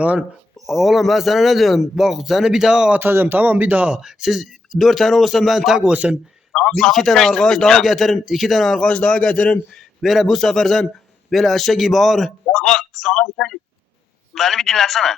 Lan oğlum ben sana ne diyorum? Bak seni bir daha atacağım tamam bir daha. Siz dört tane olsun ben tek olsun. Bir iki tane arkadaş daha ya. getirin. iki tane arkadaş daha getirin. Böyle bu sefer sen böyle eşek gibi bağır. Baba sana bir şey... Beni bir dinlesene.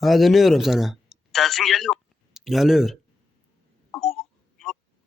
Ha dinliyorum sana. Sesin geliyor. Geliyor.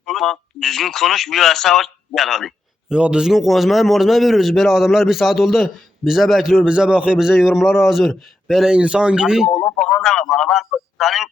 Ama Düzgün konuş bir var. Gel hadi. Yok düzgün konuşmaya moruzmaya veriyoruz. Böyle adamlar bir saat oldu. Bize bekliyor, bize bakıyor, bize yorumlar yazıyor. Böyle insan gibi. Hadi oğlum falan deme bana. Ben senin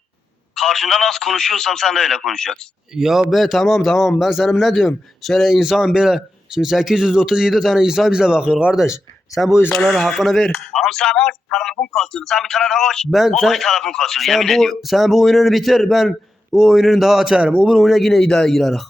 karşında nasıl konuşuyorsam sen de öyle konuşacaksın. Ya be tamam tamam ben sana ne diyorum? Şöyle insan böyle şimdi 837 tane insan bize bakıyor kardeş. Sen bu insanlara hakkını ver. Tamam sen aç. Telefon kasıyor. Sen bir tane daha aç. Ben sen, telefon kasıyor. sen bu ediyorum. sen bu oyununu bitir. Ben o oyununu daha açarım. O bir oyuna yine iddiaya gireriz.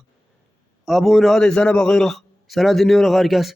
Abi oyunu hadi sana bakıyoruz. Sana dinliyoruz herkes.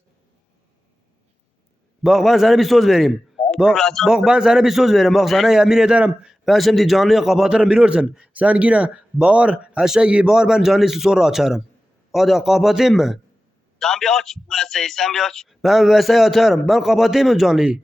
Bak ben sana bir söz vereyim. Bak, bak ben sana bir söz vereyim. Bak sana yemin ederim. Ben şimdi canlıyı kapatırım biliyorsun. Sen yine bağır. Her şey gibi bağır ben canlıyı sonra açarım. Hadi kapatayım mı? Sen bir aç. Verseyi sen bir aç. Ben VS'ye atarım. Ben kapatayım mı canlıyı?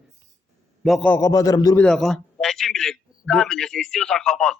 Bak ka- kapatırım. Dur bir dakika. Zeytin bilir. Sen bilirsin. İstiyorsan kapat.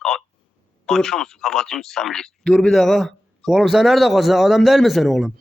Dur. Açıyor musun? Kapatayım mısın sen bilirsin. Dur bir dakika. Oğlum sen nerede kalsın? Adam değil misin oğlum?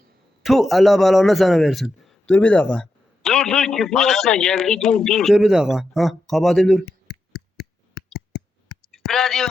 Tu Allah belanı sana versin. Dur bir dakika. Dur dur küfür etme geldi dur dur. Dur bir dakika. Ha kapatayım dur. Öyle diyor.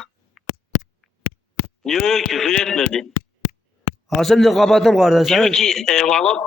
Yok yok küfür etmedi. Ha şimdi kapattım kardeş. Diyor ki e, Valat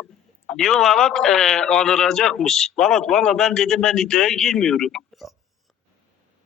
diyor Valat e, anılacakmış. Valat valla ben dedim ben iddiaya girmiyorum.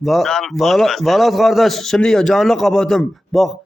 va, Sen vala, boş ver sen. Valat kardeş şimdi ya canlı kapattım. Bak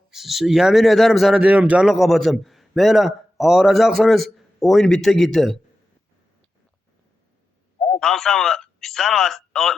yemin ederim sana diyorum canlı kapattım. Böyle ağıracaksınız oyun bitti gitti. Tamam sen sen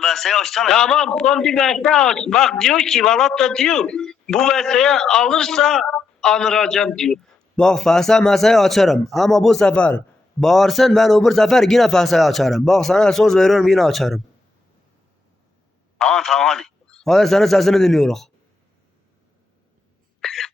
verseyi açsana. Tamam son bir verse aç. Bak diyor ki Valat da diyor bu verseye alırsa anıracağım diyor. Bak fasa mesayı açarım. Ama bu sefer bağırsın ben öbür sefer yine fasayı açarım. Bak sana söz veriyorum yine açarım. Tamam tamam hadi. Hadi senin sesini dinliyoruz.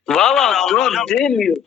Valla dur demiyor.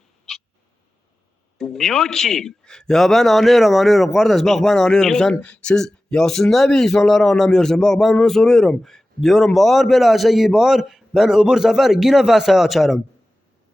Diyor ki Ya ben anlıyorum anlıyorum. Kardeş bak ben anlıyorum. Sen siz ya siz ne bir insanları anlamıyorsun? Bak ben onu soruyorum. Diyorum bağır böyle aşağı gibi bağır. Ben öbür sefer yine fesayı açarım.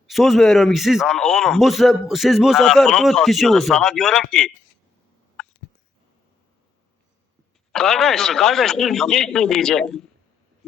Söz veriyorum ki siz Lan oğlum. bu se- siz bu sefer dört kişi olsun. Sana diyorum ki. kardeş kardeş dur bir şey söyleyeceğim.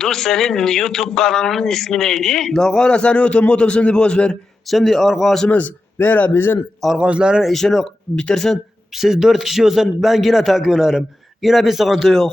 Dur senin YouTube kanalının ismi neydi? la kardeş sen youtube motob şimdi boş ver. Şimdi arkadaşımız böyle bizim arkadaşların işini bitirsin siz dört kişi olsun ben yine tek oynarım yine bir sıkıntı yok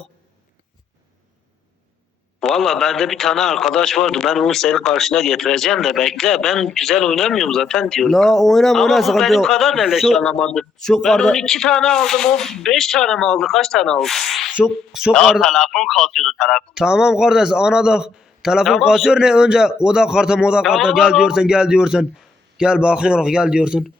Valla bende bir tane arkadaş vardı. Ben onu senin karşına getireceğim de bekle. Ben güzel oynamıyorum zaten diyor. la oynama oyna Ama bu sıkıntı benim yok kadar neleş şu, alamadı. şu Ben kardeş 12 tane aldım. O 5 tane mi aldı? Kaç tane aldı? şu, şu Ya telefon kasıyordu telefon. Tamam kardeş anladık. Telefon Tamam. kaçıyor ne önce oda kartı moda kartı Tamam, gel tamam. diyorsun gel diyorsun. Gel bakıyoruz gel diyorsun.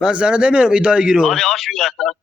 Ben sana demiyorum iddiaya giriyorum. Hadi aç bir.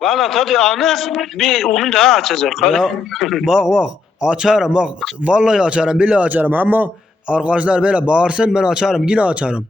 Valla hadi Anas bir oyun daha açacak. Hadi. Ya, bak bak açarım bak vallahi açarım billahi açarım ama arkadaşlar böyle bağırsın ben açarım yine açarım.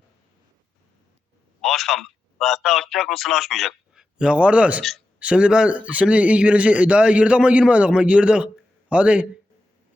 Başkan verse açacak mısın açmayacak. Ya kardeş şimdi ben şimdi ilk birinci iddiaya girdik mi girmedik mi girdik. Hadi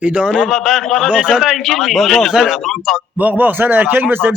iddianı Valla ben sana Bak dedim sen- ben Bak, girmeyeyim. bak, sen- bak bak sen erkek misin?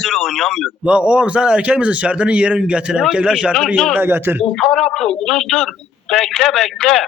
Bak oğlum sen erkek misin? Şartını yerini getir. Dur, Erkekler dur, şartını dur. yerine getir. İmparator dur dur. Bekle bekle.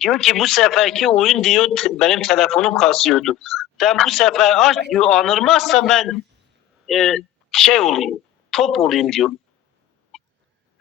Diyor ki bu seferki oyun diyor benim telefonum kasıyordu. Ben bu sefer aç diyor anırmazsa ben e, şey olayım. Top olayım diyor.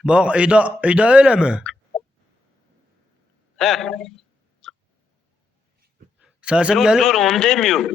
Bak İda, İda öyle mi? Heh. Sesim Dur geliyor. dur onu demiyor.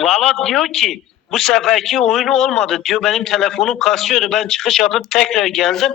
Valla diyor ki bu seferki oyun olmadı diyor. Benim telefonum kasıyordu. Ben çıkış yapıp tekrar geldim.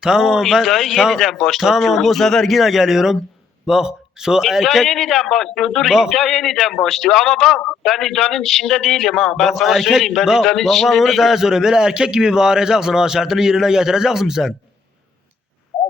Tamam bu ben iddiayı tam- yeniden başlatıyorum Tamam bu sefer yine geliyorum. Bak so İddia erkek yeniden başlıyor. Dur Bak. iddia yeniden başlıyor. Ama bak ben iddianın içinde değilim ha. Ben bak sana erkek söyleyeyim ben bak, iddianın bak içinde ben onu değilim. sana soruyorum. Böyle erkek gibi bağıracaksın ha şartını yerine getireceksin sen.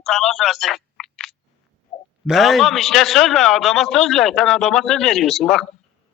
Sen aç verse. Ne? Tamam işte söz ver adama söz ver. Sen adama söz veriyorsun bak.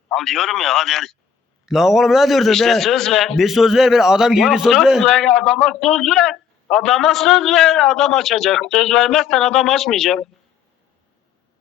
Tamam diyorum ya hadi hadi. La oğlum ne diyorsun? İşte Böyle söz ver. bir söz ver bir adam gibi Ya bir söz söz ver. ver adama söz ver. Adama söz ver adam açacak. Söz vermezsen adam açmayacak.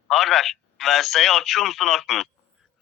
Kardeş VS'yi açıyor musun açmıyor?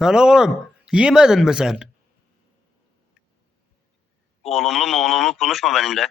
Lan oğlum yemedin mi sen? Olumlu mu olumlu konuşma benimle.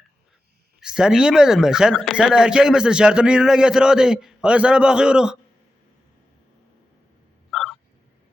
Sen yemedin mi? Sen sen erkek misin? Şartını yerine getir hadi. Hadi sana bakıyoruz.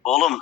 Oğlum.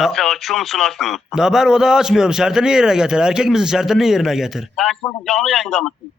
VS açıyor musun açmıyor musun? Da ben oda açmıyorum. Şartını yerine getir. Erkek misin? Şartını yerine getir. Sen şimdi canlı yayında mısın?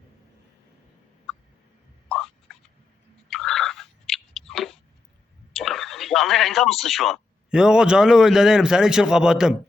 Canlı yayında mısın şu an? Yok o canlı oyunda değilim. Senin için kapattım.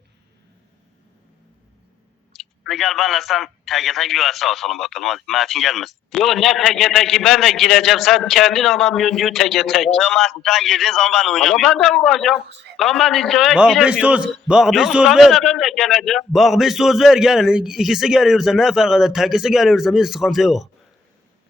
Gel benle sen TGT VS atalım bakalım hadi. Metin gelmesin. Yo ne teke teki ben de gireceğim. Sen kendin alamıyorsun diyor. Ya Metin sen girdiğin zaman ben Ama oynamıyorum. ben de vuracağım. Lan ben iddiaya Bak bir giremiyorum. söz. Bak bir Yok, söz sana ver. da ben de geleceğim. Bak bir söz ver gelin. İkisi geliyorsa ne fark eder? Tekisi geliyorsa bir sıkıntı yok.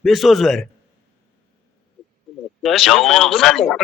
Bir söz ver. Ya, şimdi oğlum ben sen- buna-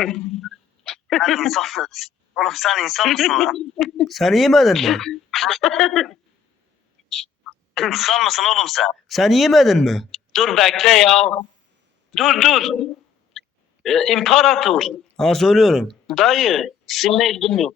Sen insan Oğlum sen insan mısın lan? Sen yemedin mi? İnsan mısın oğlum sen? Sen yemedin mi? Dur bekle ya. Dur dur. Ee, İmparator. Ha söylüyorum. Dayı. Neydi bilmiyorum.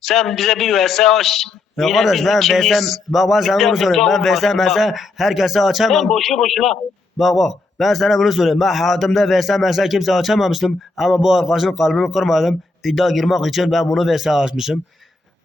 Sen bize bir vs aç. Ya Yine kardeş ben versem bak ben sana bunu söyleyeyim. Ben olmasın, mesela herkese açamam. Sen boşu boşuna. Bak bak ben sana bunu söyleyeyim. Ben hayatımda versem mesela kimse açamamıştım. Ama bu arkadaşın kalbini kırmadım. İddia girmek için ben bunu verse açmışım.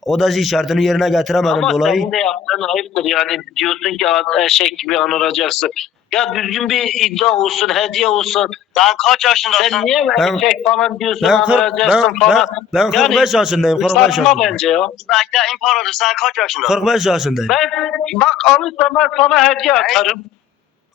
O da şartını yerine getiremedim Ama dolayı. senin de yaptığın ayıptır yani. Diyorsun ki "Aa, eşek gibi anıracaksın. Ya düzgün bir iddia olsun, hediye olsun. Sen kaç yaşındasın? Sen niye Ben- eşek falan diyorsun, Ben, kırk, ben, anıracaksın ben, falan. ben 45 Yani yaşındayım. 45 Saçma yaşındayım. bence ya. Bekle imparator sen kaç yaşındasın? 45 yaşındayım. Ben bak alırsam ben sana hediye atarım.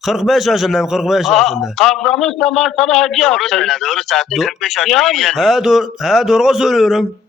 45 yaşındayım. 45 Aa, yaşındayım. Kazanırsam ben sana hediye Doğru atarım. söyle doğru sen de Do- 45 yaşına Yani. He, doğru, he doğru söylüyorum.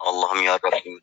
Allah'ım yarabbim.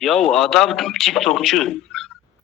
Ya adam TikTokçu.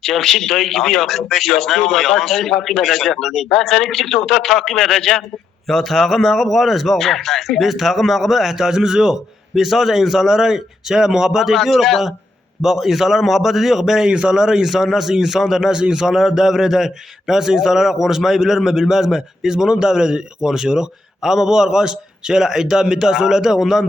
Cemşit dayı gibi Abi yap, 45 yaşında yapıyor. ama da Ben yalan seni söylüyor. takip 45 edeceğim. yaşında değil. Ben seni TikTok'ta takip edeceğim. Ya takım makım kardeş bak bak. Biz takım makıma ihtiyacımız yok. Biz sadece insanlara şey muhabbet Ama ediyoruz sen- da. Bak insanlara muhabbet ediyor. Böyle insanlara insan nasıl insandır, nasıl insanlara devreder, nasıl insanlara konuşmayı bilir mi bilmez mi? Biz bunun devre konuşuyoruz. Ama bu arkadaş şöyle iddia middia söyledi ondan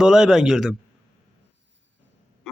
dolayı ben girdim.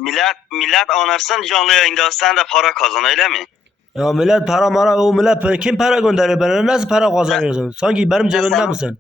Millet, millet anlarsın canlı yayında sen de para kazan öyle mi? Ya millet para mara o millet kim para gönderiyor bana nasıl para kazanıyorsun? Sanki benim cebimde misin?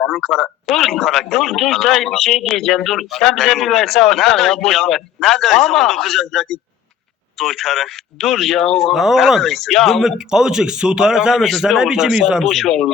Benim kara... Dur, karakterim dur, dur dayı bir şey diyeceğim. Dur. Sen bize bir verse Nerede ya boş ver. Nerede Ama- 19 yaşındaki? Dur ya. Lan oğlum. Ya- dur bir kavuçuk sultanı sen misin? Sen ne biçim sen insan Boş ver onu.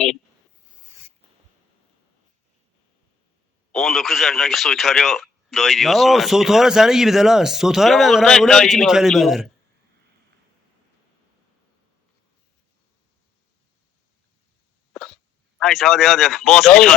19 yaşındaki soytarı dayı Ya diyorsun. o ben. sotarı seni gibi de lan. Sotarı Ya nedir lan? O ne dayı biçim var, kelimeler? Neyse hadi hadi. Bas Ya- git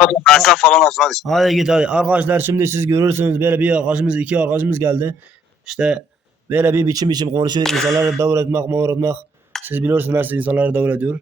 hadi. Sana falan açma hadi. Hadi git hadi. Arkadaşlar şimdi siz görürsünüz böyle bir arkadaşımız iki arkadaşımız geldi. İşte böyle bir biçim biçim konuşuyor. İnsanları davul etmek, mağur etmek. Siz biliyorsunuz nasıl insanları davul ediyor.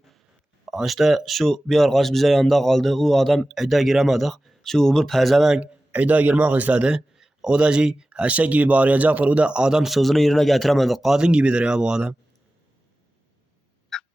İşte şu bir arkadaş bize yanında kaldı. O adam eda giremedik. Şu öbür pezevenk eda girmek istedi. O da şey, eşek gibi bağıracaktır. O da adam sözünü yerine getiremedi. Kadın gibidir ya bu adam.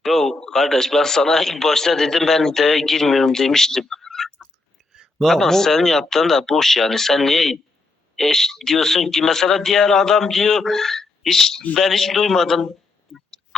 Yo kardeş ben sana ilk başta dedim ben iddiaya girmiyorum demiştim. Bak, Ama o- senin yaptığın da boş yani. Sen niye eş diyorsun ki mesela diğer adam diyor hiç ben hiç duymadım.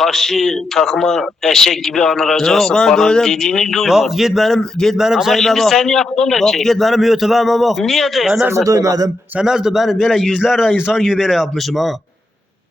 Karşı takıma eşek gibi anıracaksın Yok, ben falan duydum. dediğini bak duymadım. git benim git benim Ama şeyime şimdi bak. sen yaptın da Bak şey. git benim YouTube'uma bak. Niye değilsin Ben nasıl duymadım? Sen nasıl ben böyle yüzlerce insan gibi böyle yapmışım ha.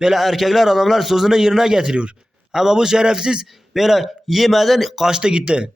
Böyle erkekler adamlar sözünü yerine getiriyor. Ama bu şerefsiz böyle yemeden kaçtı gitti.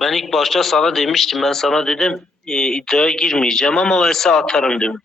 Ben ilk başta sana demiştim. Ben sana dedim e, iddiaya girmeyeceğim ama vs atarım dedim.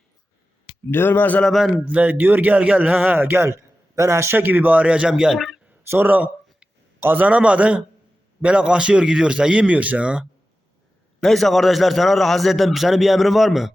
Diyor mesela ben ve diyor gel gel ha ha gel. Ben eşek gibi bağıracağım gel. Sonra kazanamadı. Böyle kaçıyor gidiyorsa yemiyorsa ha. Neyse kardeşler sana rahatsız eden senin bir emrin var mı?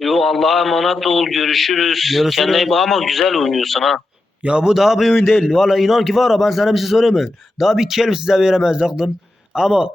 Yo Allah'a emanet ol görüşürüz. Görüşürüz. Kendine iyi bak ama güzel oynuyorsun ha. Ya bu daha bir oyun değil. Valla inan ki var ya ben sana bir şey söyleyeyim mi? Daha bir kelime size veremezdim. Ama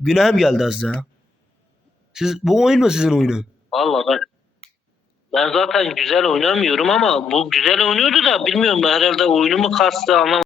günahım geldi size. Siz bu oyun mu sizin oyunu? Vallahi ben Ben zaten güzel oynamıyorum ama bu güzel oynuyordu da bilmiyorum herhalde oyunumu kastı anlamadım.